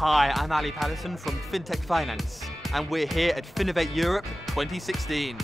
Hi, I'm Ali Paterson from FinTech Finance, and we're here at Finovate Europe 2016.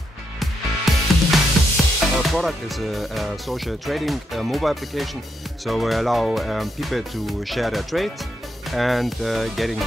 Our product is a, a social trading uh, mobile application, so we allow um, people to share their trades and uh, getting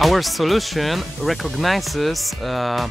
Our solution recognizes uh,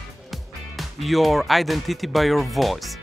your identity by your voice.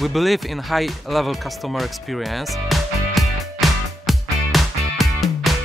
We believe in high-level customer experience.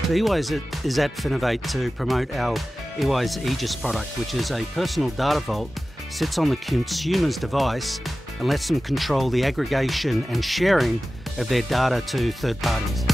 EY's is at Finovate to promote our EY's Aegis product, which is a personal data vault, sits on the consumer's device and lets them control the aggregation and sharing of their data to third parties.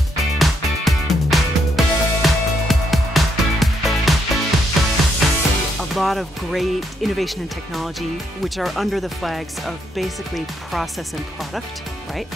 A lot of great innovation and technology which are under the flags of basically process and product, right?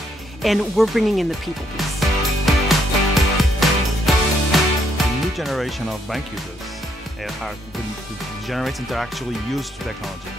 And we're bringing in the people piece. New generation of bank users eh, are the generations that actually use technology.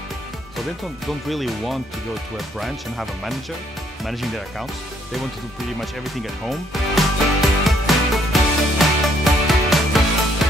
So they don't, don't really want to go to a branch and have a manager managing their accounts. They want to do pretty much everything at home.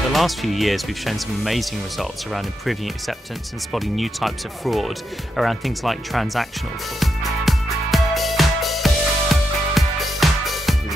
The last few years we've shown some amazing results around improving acceptance and spotting new types of fraud around things like transactional fraud.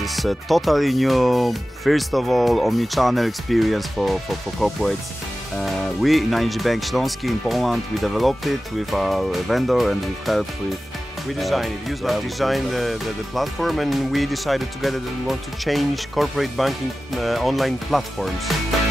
Is a totally new, first of all, omni-channel experience for, for, for corporates. Uh, we in ING Bank Śląski in Poland, we developed it with our vendor and with helped with we designed it. Yuslav yeah, designed the, the, the, platform and we decided together that we want to change corporate banking uh, online platforms.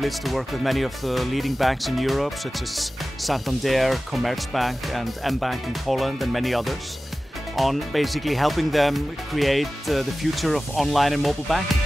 We're to work with many of the leading banks in Europe, such as Santander, Commerzbank and mBank in Poland and many others, on basically helping them create uh, the future of online and mobile banking.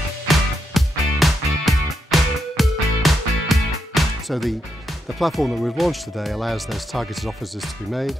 So the, the platform that we've launched today allows those targeted offers to be made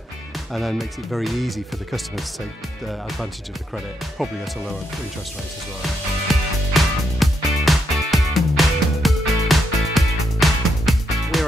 and then makes it very easy for the customer to take uh, advantage of the credit, probably at a lower interest rate as well.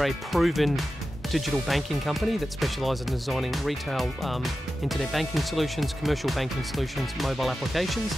A proven digital banking company that specialises in designing retail um, internet banking solutions, commercial banking solutions, mobile applications,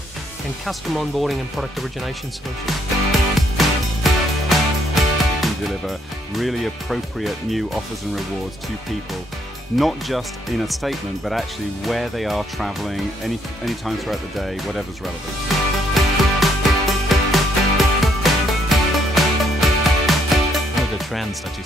and customer onboarding and product origination solutions We deliver really appropriate new offers and rewards to people, not just in a statement, but actually where they are traveling, any, any time throughout the day, whatever's relevant.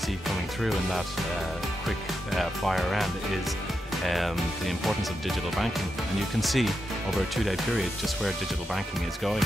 See coming through in that uh, quick uh, fire round is um, the importance of digital banking. And you can see over a two-day period just where digital banking is going.